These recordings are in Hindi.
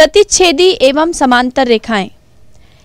प्रतिच्छेदी एवं समांतर रेखाएँ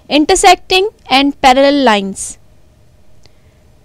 इंटरसेक्टिंग एंड पैरेलल लाइंस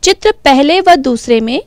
चित्र पहले व दूसरे में,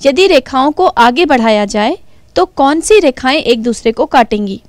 यदि रेखाओं को आगे बढ़ाया जाए तो कौन सी रेखाएँ एक दूसरे को काटेंगी?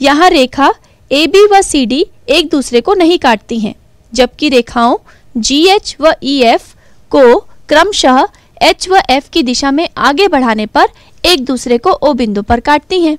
यहाँ रेखा ए बी व सी डी एक दूसरे को नहीं काटती हैं, जबकि रेखाओं जी एच व ई एफ़ को क्रमशः एच व एफ़ की दिशा में आगे बढ़ाने पर एक दूसरे को ओ बिंदु पर काटती हैं।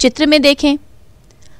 चित्र में देखें।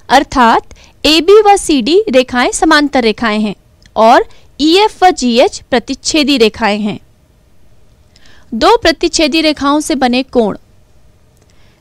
अर्थात ए बी व सी डी रेखाएँ समांतर रेखाएँ हैं और ई एफ़ व जी एच प्रतिच्छेदी रेखाएँ हैं। दो प्रतिच्छेदी रेखाओं से बने कोण।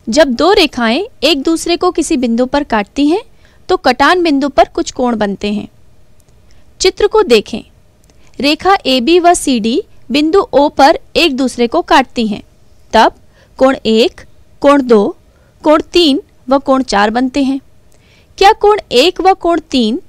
जब दो रेखाएँ एक दूसरे को किसी बिंदु पर काटती हैं तो कटान बिंदु पर कुछ कोण बनते हैं। चित्र को देखें। रेखा ए बी व सी डी बिंदु ओ पर एक दूसरे को काटती हैं। तब कोण एक, कोण दो, कोण तीन व कोण चार बनते हैं। क्या कोण एक व कोण तीन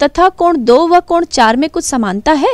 तथा कोण दो व कोण चार में कुछ समानता है?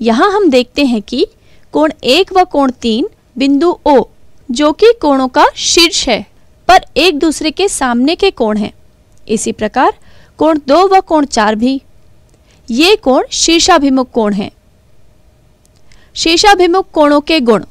यहाँ हम देखते हैं कि कोण एक व कोण तीन बिंदु ओ जो कि कोणों का शीर्ष है, पर एक दूसरे के सामने के कोण हैं। इसी प्रकार कोण दो व कोण चार भी, ये कोण शीर्षाभिमुख कोण हैं। शीर्षाभिमुख कोणों के गुण।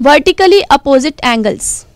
वर्टिकली अपोजिट एंगल्स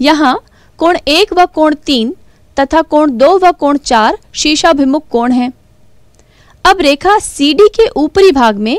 यहाँ कोण एक व कोण तीन तथा कोण दो व कोण चार शीर्षाभिमुख कोण है। अब रेखा सी डी के ऊपरी भाग में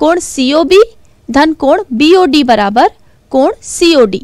कोण सी बी धन कोण बी ओ बराबर कोण सी ओ डी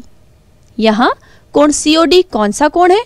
यहाँ कोण सी ओ डी कौन सा कोण है?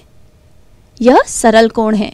यह सरल कोण है।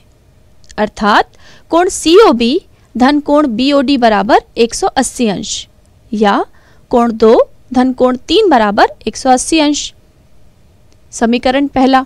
अर्थात कोण सी ओ बी धन कोण बी ओ डी बराबर 180 अंश या कोण दो, धन कोण तीन बराबर 180 अंश। समीकरण पहला।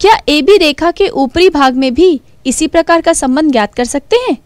क्या ए बी रेखा के ऊपरी भाग में भी इसी प्रकार का संबंध ज्ञात कर सकते हैं?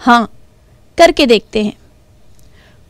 हाँ करके देखते हैं।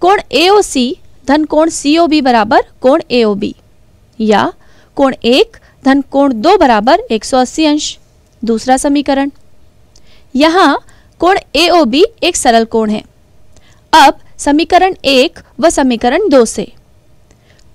कोण ए ओ सी, धन कोण सी ओ बी बराबर कोण ए ओ बी, या कोण एक, धन कोण दो बराबर 180 अंश। दूसरा समीकरण। यहाँ कोण ए ओ बी एक सरल कोण है। अब समीकरण एक व समीकरण दो से।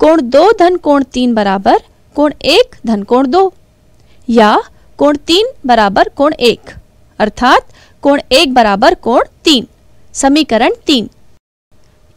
कोण दो धन, कोण तीन बराबर, कोण एक धन, कोण दो। या कोण तीन बराबर, कोण एक। अर्थात कोण एक बराबर, कोण तीन। समीकरण तीन।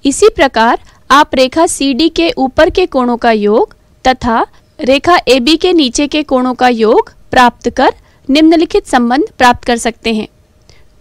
इसी प्रकार आप रेखा सी डी के ऊपर के कोणों का योग तथा रेखा ए बी के नीचे के कोणों का योग प्राप्त कर निम्नलिखित संबंध प्राप्त कर सकते हैं।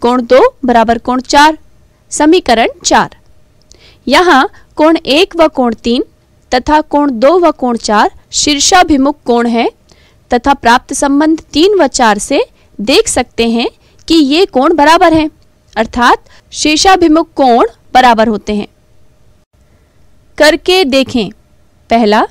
कोण दो बराबर, कोण चार। समीकरण चार। यहाँ कोण एक व कोण तीन तथा कोण दो व कोण चार, शीर्षाभिमुख कोण है, तथा प्राप्त संबंध तीन व चार से देख सकते हैं कि ये कोण बराबर हैं, अर्थात शीर्षाभिमुख कोण बराबर होते हैं। करके देखें। पहला,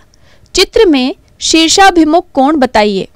चित्र में शीर्षाभिमुख कोण बताइए।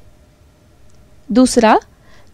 दूसरा,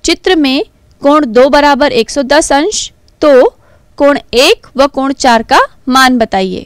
चित्र में कोण दो बराबर 110 अंश तो कोण एक व कोण चार का मान बताइए।